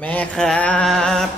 แม่ครับ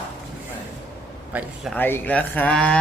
ไปใส่อีกแล้วครั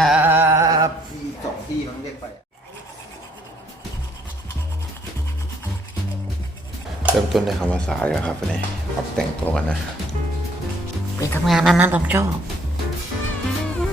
บที่สองที่มั้งเรียกไปเริ่มต้นด้วยคำว่าสายแล้วครับวันนี้ปรับแต่งตัวกันนะ ไปทำงานนั้นนะต้องชอบ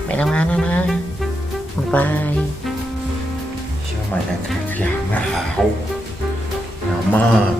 ไปทำงานนะนะบายเชื่อไหมนะครับอย่างหนาวหนาวมาก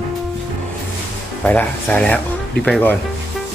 ไปละสายแล้วรีบไปก่อน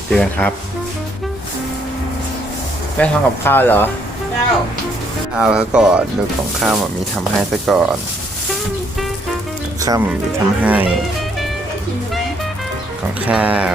เจอกันครับ แม่ทำกับข้าวเหรอเจ้าข้าวแล้วก่อนดูของข้าวแบบมีทำให้ซะก่อน ข้าวแบบมีทำให้ ของข้าว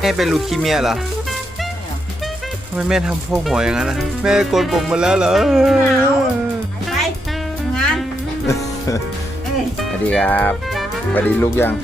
แม่เป็นลูคีเมียเหรอทำไมแม่ทำพวกหัวอย่างนั้นนะแม่โกนผมมาแล้วเหรอไปทำงานเอ้ยสวัสดีครับสวัสดีลูกยัง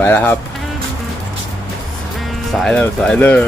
ไปแล้วครับ สายแล้วสายแล้ว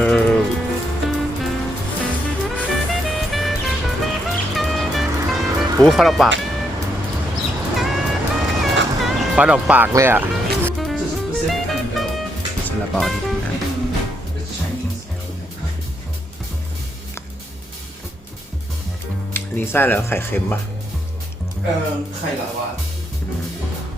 โอ้ฟันออกปากฟันออกปากเลยอะซาลาเปาที่ทำงานอันนี้ไส้แล้วไข่เค็มป่ะเออไข่ลาวา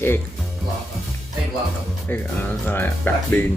เอกลาวาเอกลาวาเอกอันนั้นอะไรอะแบล็คบีน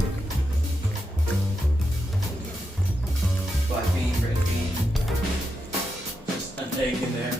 black bean red bean just an egg in there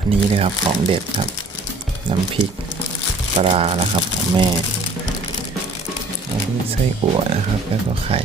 อันนี้เลยครับของเด็ดครับ น้ำพริกปลานะครับของแม่อันนี้ไส้อั่วนะครับ แล้วก็ไข่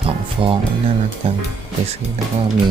สองฟองน่ารักจังไปซื้อแล้วก็มี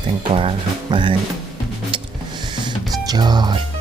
แตงกวานะครับมาให้สุดยอด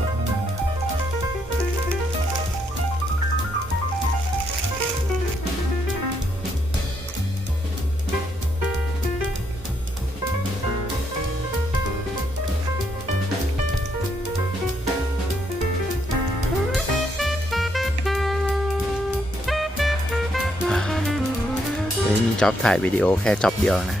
เฮ้ยมีจ็อบถ่ายวิดีโอแค่จ็อบเดียวนะ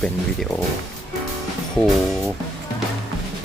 เป็นวิดีโอครู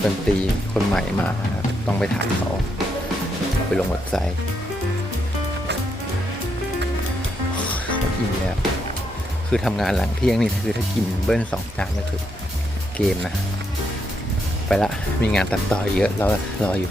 ดนตรีคนใหม่มาต้องไปถ่ายเขาไปลงเว็บไซต์เขาอินเลยอะคือทำงานหลังเที่ยงนี่คือถ้ากินเบิ้ลสองจานก็คือเกมนะ ไปละมีงานตัดต่อเยอะเรารออยู่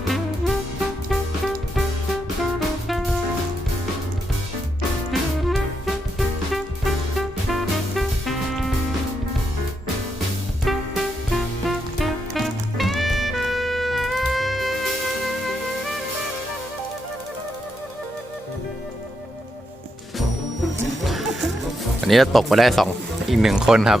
นนี้เราตกมาได้สองอีกหนึ่งคนครับ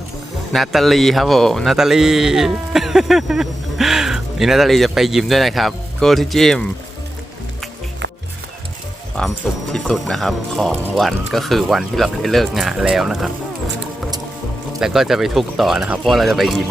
นาตาลีครับผมนาตาลีนี่นาตาลีจะไปยิมด้วยนะครับ go to gym ความสุขที่สุดนะครับของวันก็คือวันที่เราได้เลิกงานแล้วนะครับ แล้วก็จะไปทุกต่อนะครับ เพราะเราจะไปยิม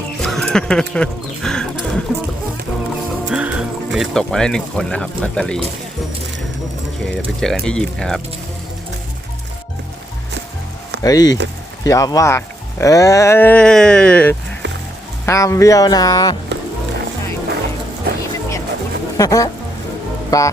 นี่ตกมาได้หนึ่งคนนะครับนาตาลีโอเคเดี๋ยวไปเจอกันที่ยิมครับ เฮ้ย พี่ออฟว่า เอ้ย ห้ามเบี้ยวนะไปะ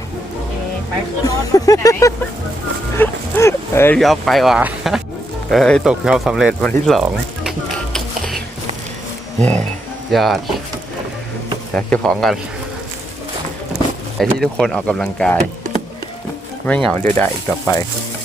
ไปขึ้นรถรถไหนเอ้ย พี่ออฟไปว่ะ เอ้ย ตกพี่ออฟสำเร็จวันที่สองเย้ยอดจะเก็บของกัน ไอที่ทุกคนออกกำลังกาย ไม่เหงาเดียวดายอีกต่อไปโ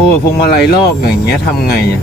อ้พวงมาลัยลอกอย่างเงี้ยทำไงอะ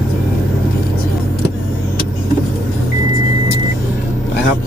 ไปครับ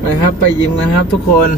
ไปครับไปยิมกันครับทุกคน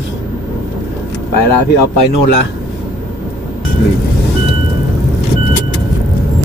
ไปละพี่เอาไปนู่นละ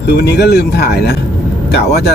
คือวันนี้ก็ลืมถ่ายนะกะว่าจะ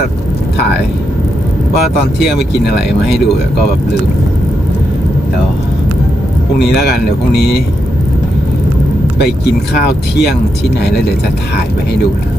ถ่าย ว่าตอนเที่ยงไปกินอะไรมาให้ดูแต่ก็แบบลืมเดี๋ยว พรุ่งนี้แล้วกันเดี๋ยวพรุ่งนี้ ไปกินข้าวเที่ยงที่ไหนแล้วเดี๋ยวจะถ่ายไปให้ดูนะ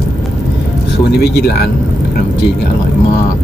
คือวันนี้ไปกินร้านขนมจีนก็อร่อยมาก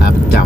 ร้านประจ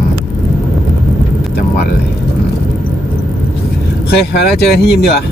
ำประจำวันเลยโอเคไปแล้วเจอกันที่ยิมดีกว่า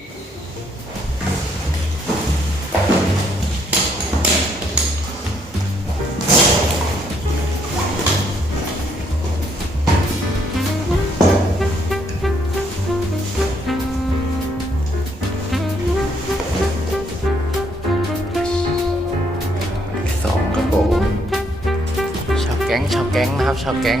นะครับ ชาวแก๊ง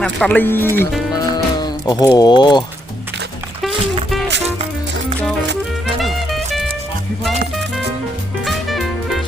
นาตาลีโอ้โห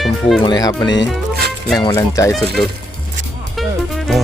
ชมพูมาเลยครับวันนี้แรงวันดันใจสุดลุดโอ้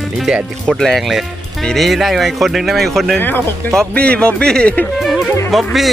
วันนี้แดดโคตรแรงเลยนี่นี่ได้มาอีกคนนึงได้มาอีกคนนึงบ๊อบบี้บ๊อบบี้บ๊อบบี้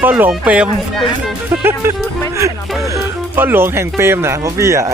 พ่อหลวงเปรม พ่อหลวงแห่งเปรมนะบ๊อบบี้อะ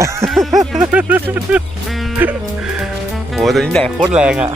โอ้โหตัวนี้แดดโคตรแรงอะ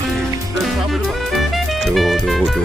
ดูดูดู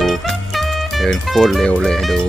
เดินโคตรเร็วเลยดู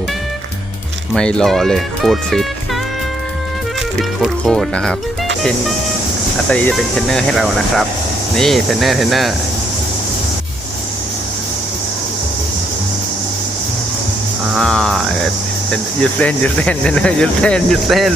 ไม่รอเลยโคตรฟิต ฟิตโคตรโคตรนะครับเทนอัตรีจะเป็นเทรนเนอร์ให้เรานะครับ นี่เทรนเนอร์เทรนเนอร์อ่า เอ่อเทรนยืดเส้นยืดเส้นเนเนอยืดเส้นยืดเส้น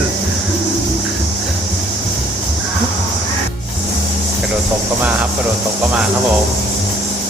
กระโดดตบก็มาครับกระโดดตบก็มาครับผม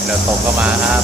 กระโดดตบก็มาครับ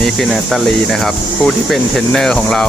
นี่คือนาตาลีนะครับ ผู้ที่เป็นเทรนเนอร์ของเรา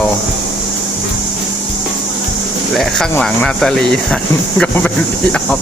และข้างหลังนาตาลีนั้นก็เป็นพี่ออฟ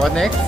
What next?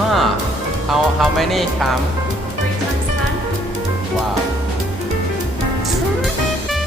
Ah, how how many time? Wow.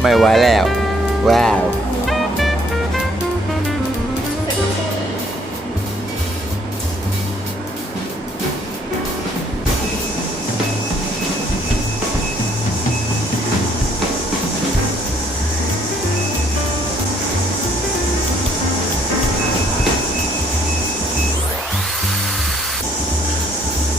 ไม่ไหวแล้ว ว้าว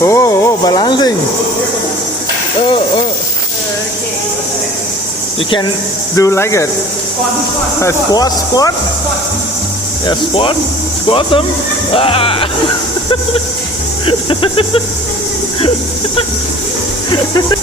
Oh, oh, balancing. Oh, oh. You can do like it. A squat, squat. Yeah, squat, squat them. Ah.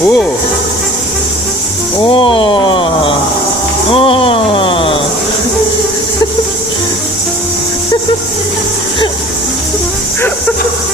oh. Oh. Oh.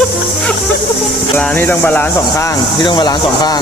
บาลานซ์นี่ต้องบาลานซ์สองข้างที่ต้องบาลานซ์สองข้าง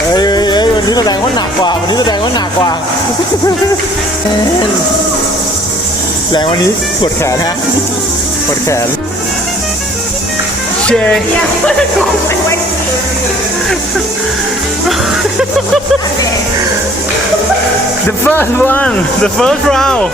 เอ้ยเอ้ยวันนี้แสดงว่าหนักกว่า วันนี้แสดงว่าหนักกว่า แรงวันนี้กดแขนฮะกดแขน The first one, the first round.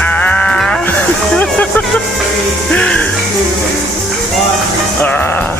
ah. Ah.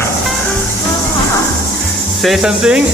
Say something.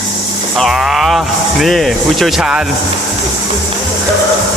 Ah, นี่ผู้เชี่ยวชาญ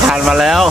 ผ่านมาแล้ว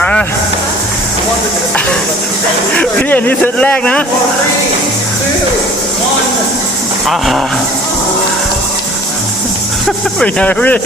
อะ พี่อันนี้เซตแรกนะอ่าเป็นไงพี่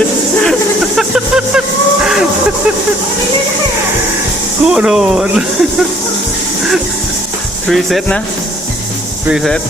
โคตรโหดฟรีเซตนะ รีเซ็ต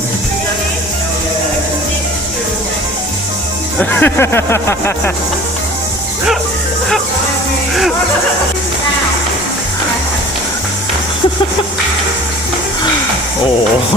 โอ้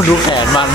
ดูแขนมัน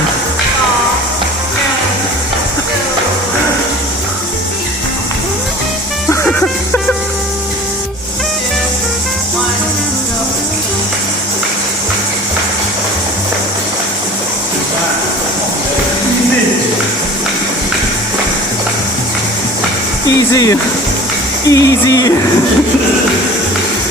easy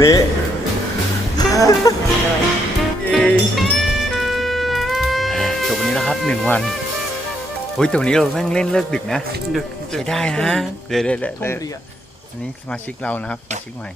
เละจบวันนี้แล้วครับหนึ่งวันโอ้ยแต่วันนี้เราแม่งเล่นเลิกดึกนะดึกใช้ได้นะเดี๋ยวเดี๋ยวเดี๋ยวทุ่มพอดีอะอันนี้สมาชิกเรานะครับสมาชิกใหม่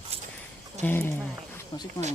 มาสิกมัน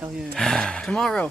Hell yeah tomorrow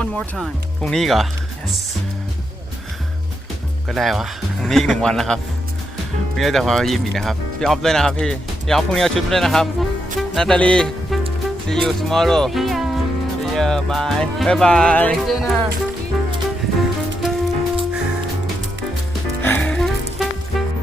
one more time พรุ่งนี้อีกเหรอ yes ก็ได้วะพรุ่งนี้อีกหนึ่งวันนะครับพรุ่งนี้เราจะพายิมอีกนะครับ พี่ออฟด้วยนะครับพี่ พี่ออฟพรุ่งนี้เอาชุดมาด้วยนะครับ นาตาลี see you tomorrow see you bye bye bye bye.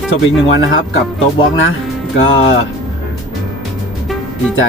จบอีกหนึ่งวันนะครับกับโต๊ะบล็อกนะ ก็ ดีใจ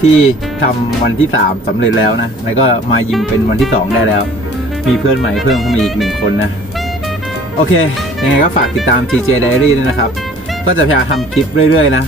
ที่ทำวันที่สามสำเร็จแล้วนะ แล้วก็มายิมเป็นวันที่สองได้แล้ว มีเพื่อนใหม่เพิ่มเข้ามาอีกหนึ่งคนนะ โอเค ยังไงก็ฝากติดตาม TJ Diary ด้วยนะครับ ก็จะพยายามทำคลิปเรื่อย ๆ นะ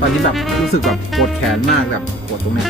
ตอนนี้แบบรู้สึกแบบปวดแขนมากแบบปวดตรงเนี้ย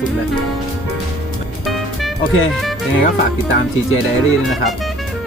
สุดเลย โอเคยังไงก็ฝากติดตาม TJ Diary ด้วยนะครับ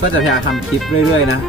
ก็จะพยายามทำคลิปเรื่อยๆนะ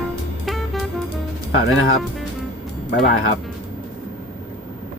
ฝากด้วยนะครับ บ๊ายบายครับ